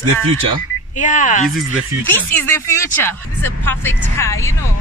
The future. Yeah. This is the future. This is the future. This is a perfect car, you know.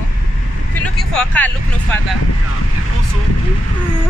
If you're looking for a car, look no further. And also,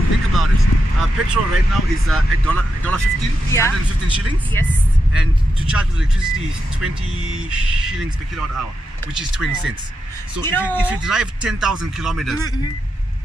think about it. Uh, petrol right now is uh, a dollar, a dollar fifteen, Yeah. 115 shillings. Yes. And to charge with electricity is 20 shillings per kilowatt hour, which is 20 cents. So You if, know- you, if you drive 10,000 kilometers,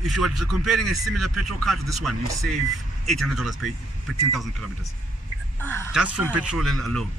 if you are comparing a similar petrol car to this one, you save $800 per, per 10,000 kilometers. Just from petrol and alone.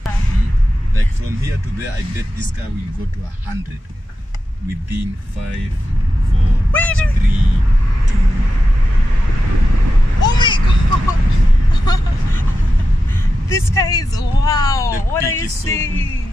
Like from here to there, I bet this car will go to a hundred within five, four, Wait. three, Oh my god. this guy is wow. The what are you so saying? Hey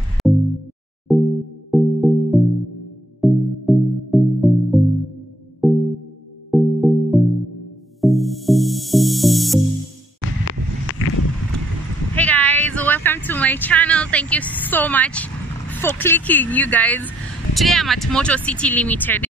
clicking, you guys. Today I'm at Motor City Limited.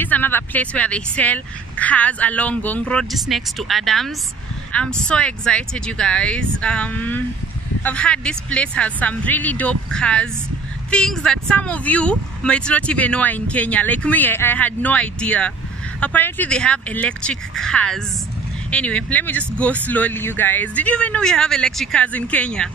This is another place where they sell cars along Ngong Road, just next to Adams. I'm so excited, you guys. Um, I've heard this place has some really dope cars, things that some of you might not even know are in Kenya. Like me, I, I had no idea. Apparently, they have electric cars. Anyway, let me just go slowly, you guys. Did you even know we have electric cars in Kenya?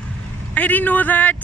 I didn't know that.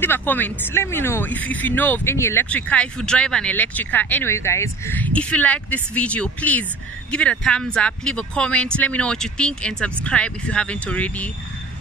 Leave a comment. Let me know if, if you know of any electric car if you drive an electric car. Anyway guys if you like this video please give it a thumbs up leave a comment let me know what you think and subscribe if you haven't already.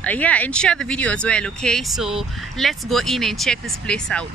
Uh, yeah and share the video as well okay? So let's go in and check this place out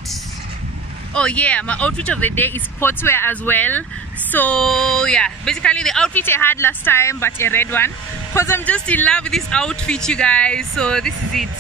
oh yeah my outfit of the day is sportswear as well. So yeah basically the outfit i had last time but a red one. Because i'm just in love with this outfit you guys. So this is it.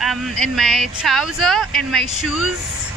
Um, and my trouser and my shoes.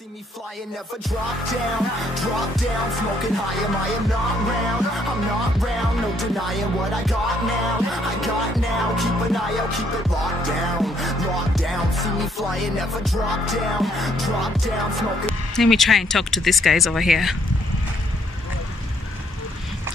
See me flying, never drop down, drop down, smoking high, am I? Am not round, I'm not round, no denying what I got now, I got now, keep an eye out, keep it locked down, locked down, see me flying, never drop down, drop down, smoking Let me try and talk to these guys over here.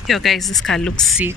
Yo, guys, this car looks sick.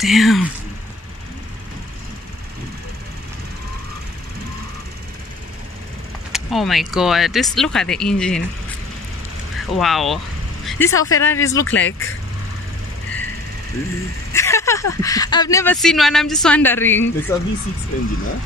Damn. Oh my god, this look at the engine. Wow. This is how Ferraris look like. I've never seen one, I'm just wondering. It's a V6 engine, huh?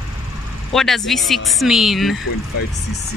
What does V6 mean? 2.5 cc.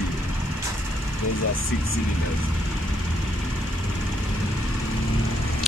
Those are six cylinders.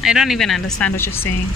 I don't even understand what you're saying.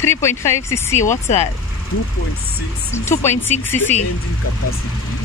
3.5 cc, what's that? 2.6 cc. 2.6 The cc. engine capacity.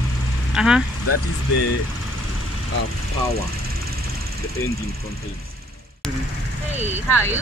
Uh huh. That is the uh, power the engine contains. Hey, how are you?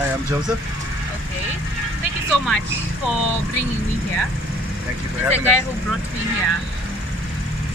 Hi, I'm Joseph. Okay. Thank you so much for bringing me here. Thank you for It's the guy us. who brought me here.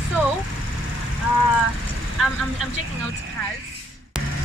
So, uh, I'm, I'm, I'm checking out cars.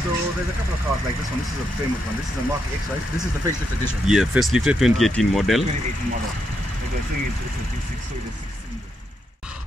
So there's a couple of cars like this one. This is a famous one. This is a Mark X, right? This is the facelift edition. Yeah, facelifted 2018 model. 2018 model. So they're saying it's, it's a V6, so it's a six cylinder.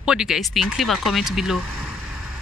What do you guys think? Leave a comment below.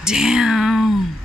Damn.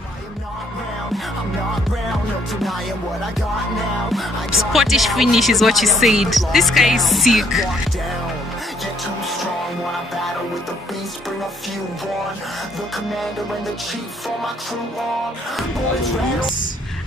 I am not round, I'm not round, no denying what I got now, I got Scottish finish is what you said. This guy is sick. Locked down, you're too strong when I battle with the beast, bring a few on. The commander and the chief for my crew on. Boys rattle.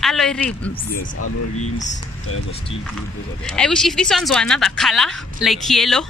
Alloy rims. Yes, alloy rims, tires are steel tube. Those are the I wish if this ones were another color, like yellow.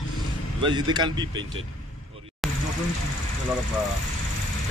But they can be painted. There's not going to be a lot of uh,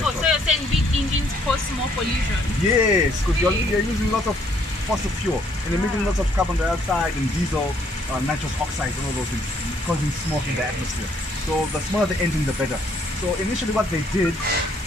Oh, so you're saying big engines cause more pollution? Yes, because you're, you're using lots of fossil fuel and you're making lots of carbon dioxide and diesel, uh, nitrous oxides and all those things, causing smoke in the atmosphere. So the smaller the engine, the better. So initially what they did,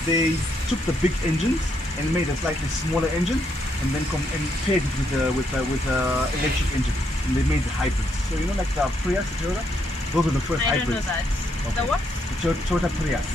they took the big engines and made a slightly smaller engine and then com- and paired it with a with a, with a electric engine and they made the hybrids. So you know like the Prius, the Toyota, those were the first I don't know hybrids. that. Okay. The what? The Toy- Toyota Prius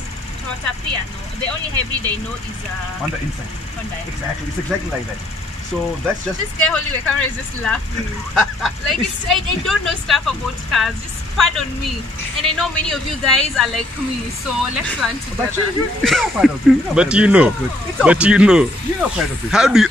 Toyota Prius, no. The only hybrid I know is uh, Honda Insight. Hyundai. Exactly, it's exactly like that. So that's just This guy holding the camera is just laughing. like it's, I, I don't know stuff about cars. Just pardon me. And I know many of you guys are like me, so let's learn But you, together. you, you know quite a bit. You know But you know. It's all good. It's all But good. you know. You know quite a bit. How do you?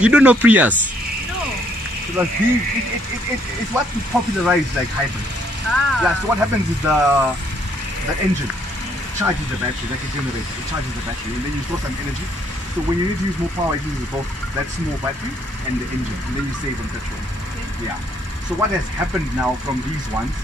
You don't know Prius? No. Because these, it, it, it, it, it's what popularized like hybrid. Ah. Yeah, so what happens is the the engine charges the battery, like a generator, it charges the battery, and then you store some energy. So when you need to use more power, it uses both that small battery and the engine, and then you save on petrol. Yeah. So what has happened now from these ones,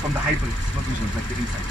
from the hybrids, not these ones, like the Insight,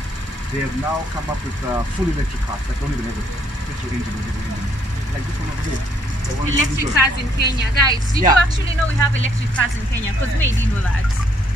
they have now come up with uh, full electric cars that don't even have a petrol engine or diesel engine. Like this one over here. the one with Electric cars in Kenya, guys. Did you actually know we have electric cars in Kenya? Because me, I didn't know that.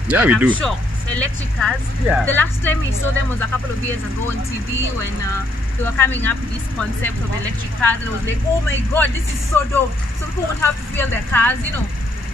Yeah, we I'm do. sure. Electric cars. Yeah. The last time we saw them was a couple of years ago on TV when uh, they were coming up with this concept of electric cars, and it was like, oh my god, this is so dope. So people won't have to fuel their cars, you know.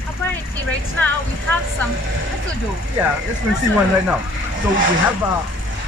Apparently, right now we have some. That's so dope. Yeah, let's go and see one right now. So we have uh,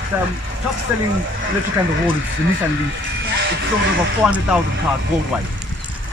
the top selling electric car in the world is the Nissan Leaf. Yeah. It's sold over 400,000 cars worldwide.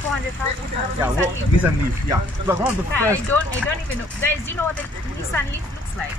Four hundred thousand. Yeah, well, Nissan Leaf, yeah. It was one of the I first. don't. I don't even know. Guys, do you know what the Nissan Leaf looks like?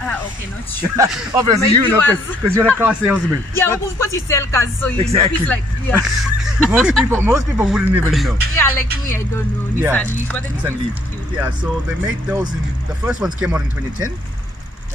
Yeah. Ah, okay, not sure. Obviously, you know, because you're a car salesman. yeah, But of course you sell cars, so you Exactly. know. He's like, yeah, most people, most people wouldn't even know. yeah, like me, I don't know Nissan Yeah, Leaf, but Nissan Leaf. Yeah, so they made those in the first ones came out in 2010,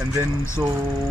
and then so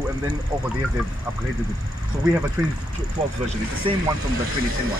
and then over there they've upgraded it. So we have a 2012 version. It's the same one from the 2010 one.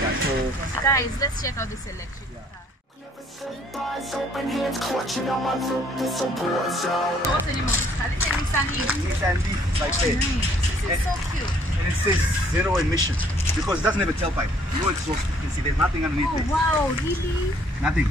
Yeah, so Guys, let's check out this electric car. Never sleep, eyes open, hands clutching on my throat. This a war zone. What's the name of like that. Nice. This is so cute. and it says zero emission because it doesn't have a tailpipe. You know, it's so you can see there's nothing underneath Oh it. wow, really? Nothing.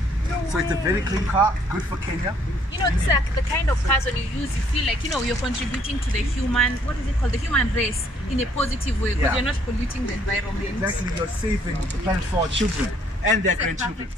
So it's a very clean car, good for Kenya. You know, it's like the kind of cars when you use, you feel like you know you're contributing to the human. What is it called? The human race in a positive way because Yeah. you're not polluting the environment. Exactly, you're saving the planet for our children and their grandchildren.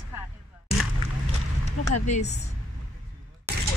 Perfect car ever. Look at this.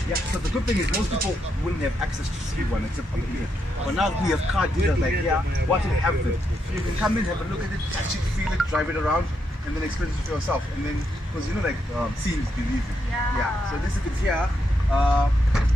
Yeah, so the good thing is most people wouldn't have access to see one except over here. But now we have car dealers like, yeah, what they have? You can come in, have a look at it, touch it, feel it, drive it around, and then experience it for yourself. And then, because you know, like, um, seeing is believing. Yeah. Yeah, so this if it's here, uh,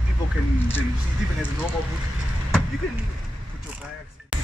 people can then it even as a normal boot. You can put your bags,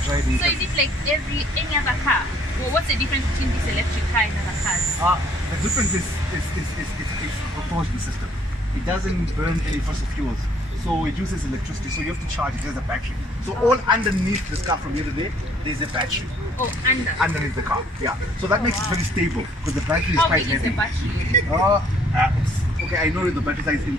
So is it like every any other car? Well, what's the difference between this electric car and other cars? Uh, the difference is is, is, is, is, is propulsion system. It doesn't burn any fossil fuels. So it uses electricity, so you have to charge it. There's a battery. So all underneath this car from here to there, there's a battery Oh, under. underneath the car. Yeah. So that makes it very stable because the battery is How quite big is heavy. the battery? Uh, uh, okay, I know the battery size is in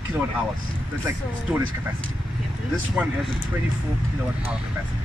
kilowatt hours. That's like So- storage capacity. Okay. This one has a 24 kilowatt hour capacity.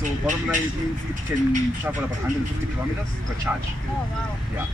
So bottom line means it can travel about 150 kilometers per charge. oh wow. Yeah.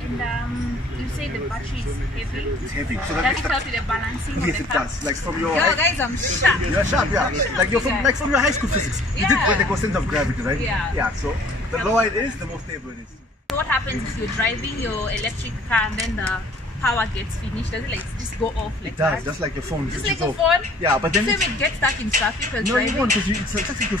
And um, you say the battery is heavy. It's heavy. So that Does it help with the balancing of Yes, the it car? does. Like from your Yo, high, guys, I'm shocked. you're sharp, yeah. Like you're from like from your high school physics. You did Yeah. what they call center of gravity, right? Yeah. Yeah. So the lower it is, the more stable it is. So what happens if you're driving your electric car and then the power gets finished? Does it like just go off like It does, that? just like your phone. Just like your phone? Yeah, but then it gets stuck in traffic no, driving? you won't because it's, like your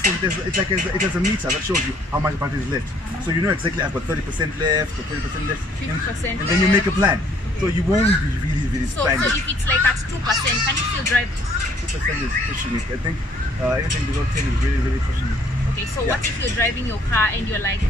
phone. There's, it's like a, it has a meter that shows you how much battery is left. So you know exactly I've got 30% left or 20% left. And, 50% and then you make a plan. So you won't be really, really So, so if it's like at 2%, can you still drive 2% is pushing it. I think uh, anything below 10 is really, really pushing it. Okay, so Yeah. what if you're driving your car and you're like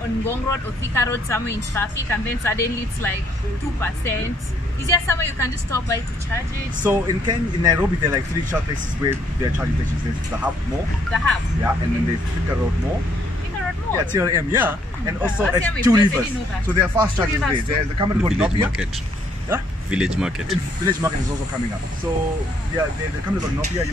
on Ngong Road or Thika Road somewhere in traffic and then suddenly it's like 2%? Is there somewhere you can just stop by to charge it? So in Kenya, in Nairobi, there are like three charge places where there are charging stations. There's the Hub Mall, The hub. yeah, and then there's Thika Road Mall. Thika Road Mall. Yeah, TRM, yeah. And also Last at time we Two played, Rivers. didn't know that. So there are fast Two chargers there. Rivers too? There's a company called Nopea. market. Huh? Village market. In Village Market is also coming up. So yeah, the, the company called Nopea, you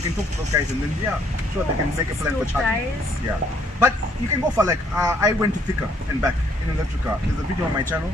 can talk to those guys and then yeah, sure they can make a plan for Those charging. guys. Yeah. But you can go for like uh, I went to Thika and back in an electric car. There's a video on my channel.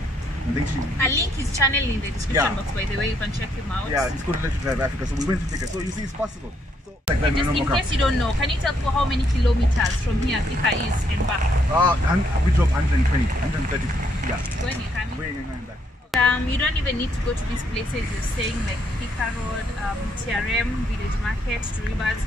I think she I'll link his channel in the description Yeah. box by the way, you can check him out. yeah, it's called Electric Drive Africa. So we went to Thika. So you see it's possible. So like that Just normal in case you don't know, can you tell people how many kilometers from here Thika is and back? Uh, and we drove 120, 130. Yeah. When you coming? Way in and back. Um, you don't even need to go to these places you're saying like Thika Road, um, TRM, Village Market, Rivers.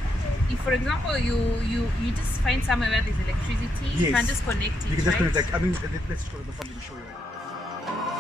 If for example you, you you just find somewhere where there's electricity, you can just connect it. You can just right? connect. Like, I mean, let- let's show the front to show you. Right.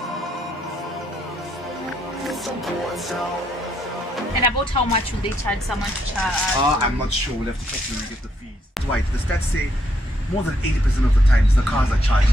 It's a war zone. And about how much will they charge someone to charge? Uh, I'm not sure. We'll have to check when we get the fees. Right, the stats say more than 80% of the times the cars are charged.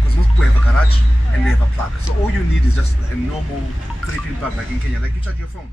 Because most people have a garage and they have a plug. So all you need is just a normal three-pin plug like in Kenya. Like you charge your phone.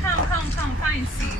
Come, come, come, come and see.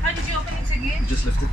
How did you open it again? You just lift it.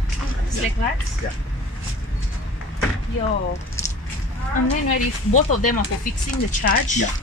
It's like that? Yeah. Yo. And then if both of them are for fixing the charge? Yeah.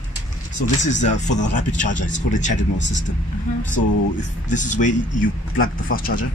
So this is uh, for the rapid charger. It's called a CHAdeMO system. So if this is where you plug the fast charger.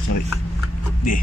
Sorry. There.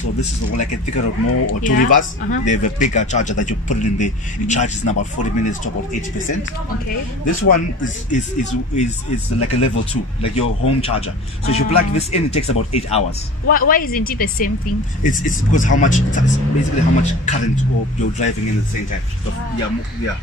So this is like a Thika or more or two Yeah. rivers. Uh-huh. They have a bigger charger that you put it in there. It mm-hmm. charges in about 40 minutes to about 80%. Okay. This one is is, is is is like a level two, like your home charger. So if you plug ah. this in, it takes about eight hours. Why, why isn't it the same thing? It's it's because how much it's basically how much current or you're driving in at the same time. So, ah. yeah, yeah.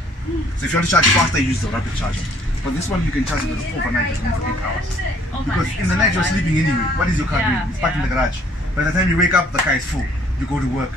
So if you want to charge faster, you use the rapid charger. But this one you can charge it overnight for eight hours. Oh Because in the night you're sleeping anyway. What is your car Yeah, doing? It's parked in the garage. By the time you wake up, the car is full. You go to work.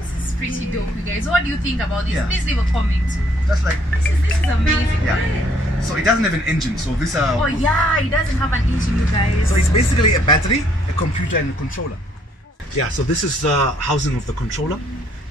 This is pretty dope, you guys. What do you think about this? Yeah. Please leave a comment. That's like This is, this is amazing. yeah. So it doesn't have an engine. So this uh Oh yeah, it doesn't have an engine, you guys. So it's basically a battery, a computer, and a controller. Yeah, so this is the housing of the controller.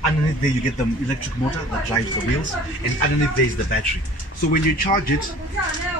Underneath there, you get the electric motor that drives the wheels, and underneath there is the battery. So when you charge it,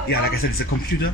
yeah, like I said, it's a computer,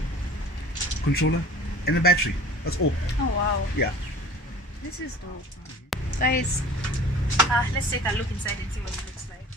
controller, and a battery. That's all. Oh wow, Yeah. This is dope. Guys, uh, let's take a look inside and see what it looks like.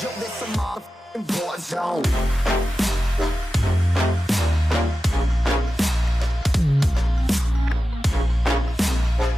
Yo, this a motherfucking war zone.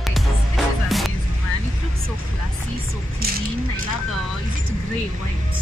This this is amazing, man. It looks so classy, so clean. I love the. Is it grey white?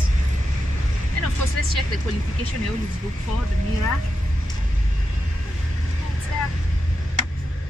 And of course, let's check the qualification I always look for the mirror. Oh, it's there.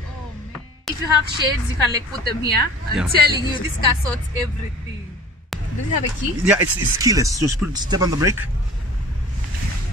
Oh man. If you have shades, you can like put them here. I'm Yeah. telling you, this car sorts everything. Does it have a key? Yeah, it's, it's keyless. Just put step on the brake,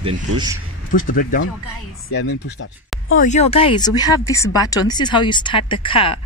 Then push. push the brake Yo, down. guys. Yeah, and then push that. Oh, yo, guys, we have this button. This is how you start the car.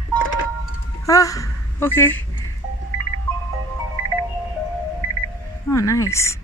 Ah, okay. Oh, nice.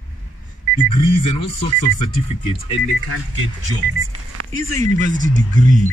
degrees and all sorts of certificates and they can't get jobs. It's a university degree.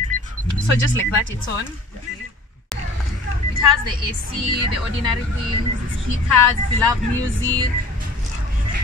So just like that, it's on. It has the AC, the ordinary things, the speakers. If you love music,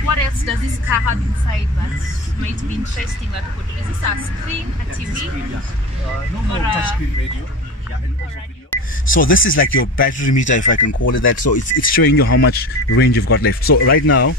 what else does this car have inside that might be interesting? That could is this a screen, a TV? Uh, no more Or, touchscreen radio. Yeah, and also video. So this is like your battery meter, if I can call it that. So it's it's showing you how much range you've got left. So right now,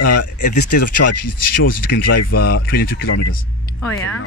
uh, at this state of charge, it shows you can drive uh, 22 kilometers. Oh yeah.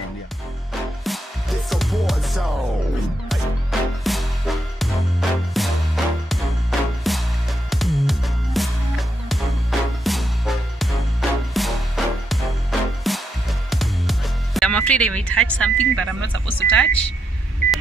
Afraid I may touch something that I'm not supposed to touch.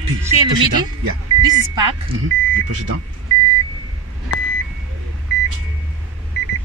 P. See in the middle? Yeah. This is park. hmm You push it down.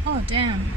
Oh damn.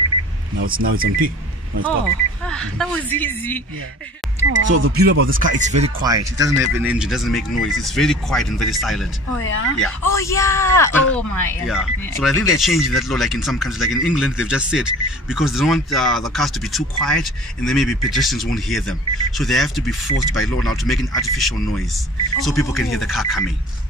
Now it's now it's on P. Now it's Oh, ah, that was easy. So the beauty about this car, it's very quiet. It doesn't have an engine, doesn't make noise. It's very quiet and very silent. Oh yeah. Yeah. Oh yeah. But- oh my. Yeah. So I think they're changing that law. Like in some countries, like in England, they've just said because they don't want uh, the cars to be too quiet and then maybe pedestrians won't hear them. So they have to be forced by law now to make an artificial noise so people can hear the car coming.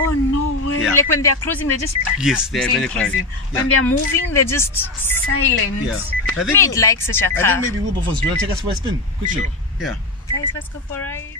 Oh no way! Yeah. Like when they are closing, they're just Yes, they're Same very quiet. cruising. Yeah. When they are moving, they're just silent. Yeah. I think We'd like such a car. I think maybe Wilberforce, do you want to take us for a spin? Quickly. Yeah. Guys, let's go for a ride.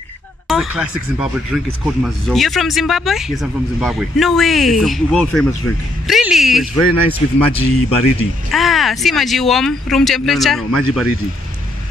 The classic Zimbabwe drink is called Mazoe. You're from Zimbabwe? Yes, I'm from Zimbabwe. No way. It's a world famous drink. really? It's very nice with Maji Baridi. Ah, see Maji warm room temperature. no, no, no, Maji Baridi.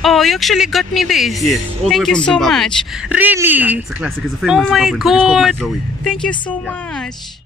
Oh, you actually got me this. Yes, Thank you so Zimbabwe. much. Really? Yeah, it's a classic. It's a Oh famous my Zimbabwean god. drink. It's called Mazoe. Thank you so much.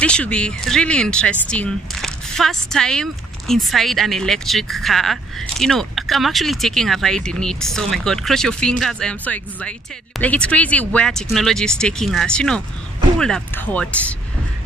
This should be really interesting. First time inside an electric car. You know, I'm actually taking a ride in it. So, my god, cross your fingers. I am so excited. Like, it's crazy where technology is taking us. You know, who would have thought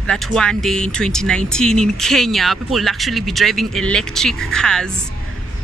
that one day in 2019 in Kenya, people will actually be driving electric cars?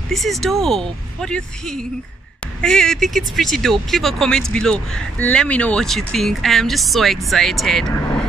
This is dope. What do you think? I think it's pretty dope. Leave a comment below. Let me know what you think. I am just so excited.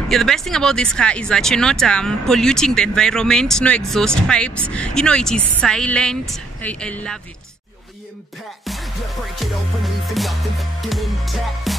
Yeah, the best thing about this car is that you're not um, polluting the environment, no exhaust pipes. You know, it is silent. I, I love it. Feel the impact. Yeah, break it open, leaving nothing f***ing intact.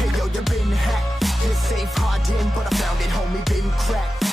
Hey yo, you been hacked. You're safe, hard in, but I found it, homie, been cracked.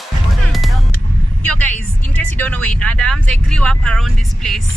Yo guys, in case you don't know Wayne Adams, I grew up around this place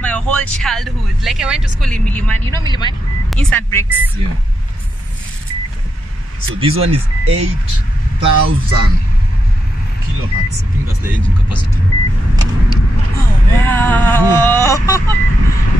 my whole childhood. Like I went to school in Milimani. You know Milimani? Instant bricks. Yeah. So this one is 8,000 kilohertz. I think that's the engine capacity. Wow.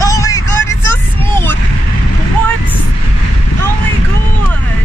oh my god, it's so smooth. What? Oh my god.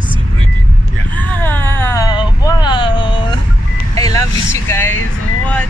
See braking. Ah, wow. I love it, you guys. What?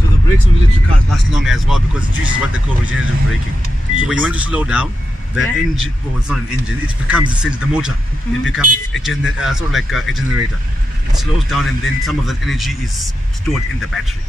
So the brakes on electric cars last longer as well because it uses what they call regenerative braking. So when you want to slow down, the Yeah. engine, well, it's not an engine, it becomes the essentially the motor. It becomes a gener- uh, sort of like a, a generator. It slows down and then some of that energy is stored in the battery.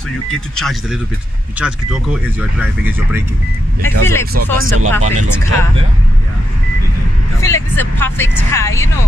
So you get to charge it a little bit. You charge Kidoko as you're driving, as you're braking. It I feel like we a found the perfect car. top there. Yeah. I feel like this is a perfect car, you know.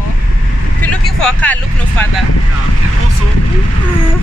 If you're looking for a car, look no further. Yeah, and also,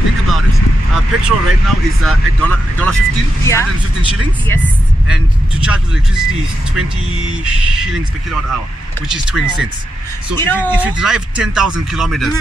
think about it. Uh, petrol right now is uh, a dollar, a dollar fifteen, Yeah. 115 shillings. Yes. and to charge with electricity is 20 shillings per kilowatt hour, which is 20 cents. So You if, know- you, if you drive 10,000 kilometers,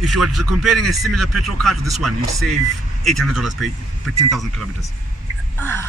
if you are comparing a similar petrol car to this one, you save $800 per, per 10,000 kilometers.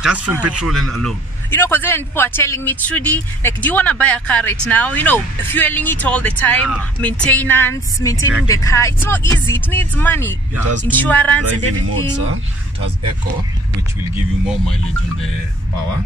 Just from petrol and alone. You know, because then people are telling me, Trudy, like, do you want to buy a car right now? You know, fueling it all the time, Yeah. maintenance, maintaining Exactly. the car. It's not easy. It needs money. Yeah. It has Insurance and everything. modes, huh? It has eco, which will give you more mileage on the power.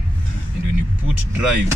And when you put drive,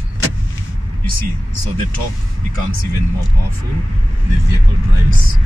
you see, so the torque becomes even more powerful. The vehicle drives.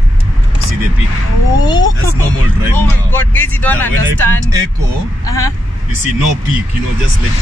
See the peak? Oh, That's normal drive oh now. my god, guys, you don't Now, understand. When I put eco, uh-huh. you see no peak, you know, just like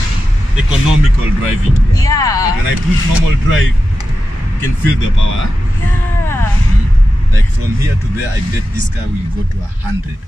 economical driving. But Yeah. when I put normal drive, you can feel the power. huh? Yeah. Like from here to there, I bet this car will go to a hundred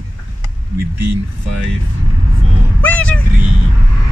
within five, four, Wait. three,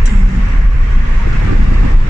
two.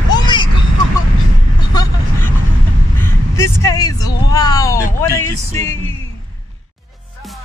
Oh my god. this guy is wow. The what are you is saying?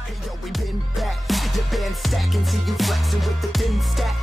Hey yo, we been back. Your band stacking, see you flexing with the thin stack.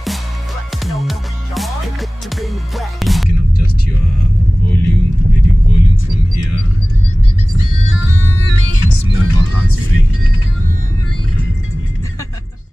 Hey, bitch, you been whacked. You can adjust your volume, radio volume from here. It's more of a hands free.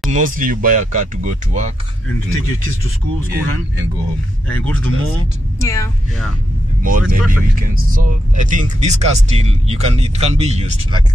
Mostly you buy a car to go to work And take your kids to school, school yeah, run, and go home. and go to the That's mall. it. Yeah. Yeah. More So it's maybe perfect. weekends. So I think this car still you can it can be used like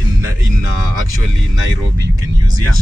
in in uh, actually Nairobi you can use it Yeah.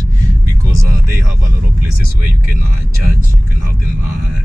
because uh, they have a lot of places where you can uh, charge. You can have them uh,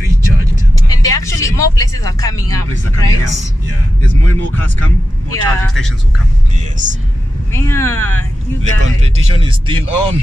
recharged. uh, And they actually, more places are coming up, places are coming right? up. Yeah. As more and more cars come, more Yeah. charging stations will come. Yes. Man, you The guys. competition is still on.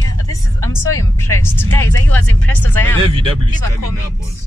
Yeah, this is. I'm so impressed, guys. Are you as impressed as I am? But VW is Leave a coming comment. up also.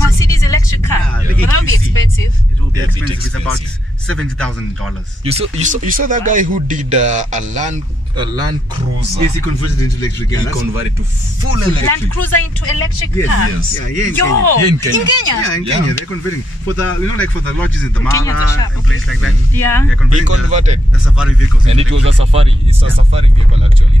Mercedes electric car. Yeah, But the that'll be expensive. It will be They're expensive. It's about seventy thousand dollars. You saw you saw you saw that guy who did uh, a land a Land Cruiser. Yes, he converted into electric. Yeah, he that's- converted to full electric. Land Cruiser into electric Yes, car. yes. Yeah, yeah, in Yo, Kenya. Yeah, in Kenya. Yeah, in Yeah. Kenya, they're converting for the you know like for the lodges in the Mara Kenya's a shop, and okay. place like that. Yeah. They're converting He converted. the, the safari vehicles. and into it was a safari. It's a safari vehicle actually.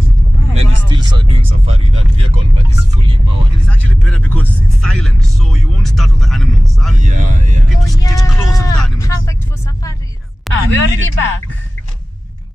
And he's wow. still so- doing safari with that vehicle, but it's fully powered. And it's actually better because it's silent, so you won't start with the animals. And you Yeah, yeah. Get, Oh to, get closer to the animals. perfect for safaris. Ah, we're already back.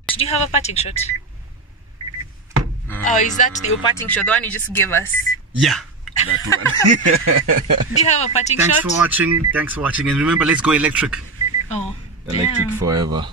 Do you have a parting shot? oh, is that the parting shot, the one you just gave us? Yeah. That one. Do you have a parting Thanks shot? Thanks for watching. Thanks for watching. And remember, let's go electric. Oh, Electric damn. forever.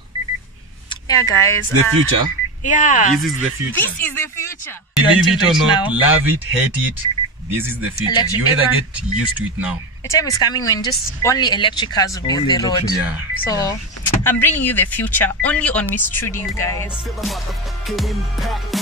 Yeah, guys. The uh, future. Yeah. This is the future. This is the future. Believe it or not, late love it, hate it. This is the future. Electric you either get used to it now. The time is coming when just only electric cars will be on the road. Yeah. So I'm bringing you the future only on Miss Trudy, you guys. Feel a motherfucking impact.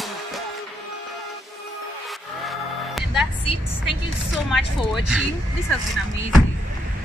And that's it. Thank you so much for watching. This has been amazing.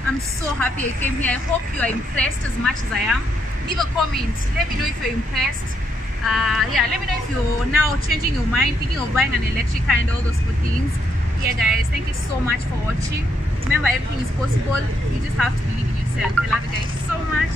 I'm so happy I came here. I hope you are impressed as much as I am. Leave a comment. Let me know if you're impressed. Uh, yeah, let me know if you're now changing your mind, thinking of buying an electric car and all those good things. Yeah, guys, thank you so much for watching. Remember, everything is possible. You just have to believe in yourself. I love you guys so much.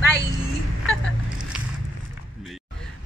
Bye.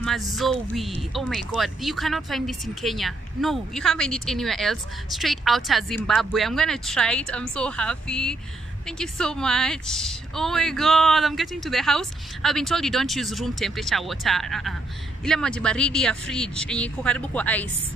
Mazoe. Oh my god, you cannot find this in Kenya. No, you can't find it anywhere else. Straight out of Zimbabwe. I'm gonna try it. I'm so happy. Thank you so much. Oh my god, I'm getting to the house. I've been told you don't use room temperature water. Uh-uh. Ile maji baridi ya fridge yenye iko karibu kwa ice.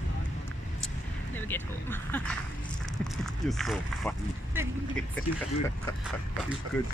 Let me get home. You're so funny. it's good. it's good.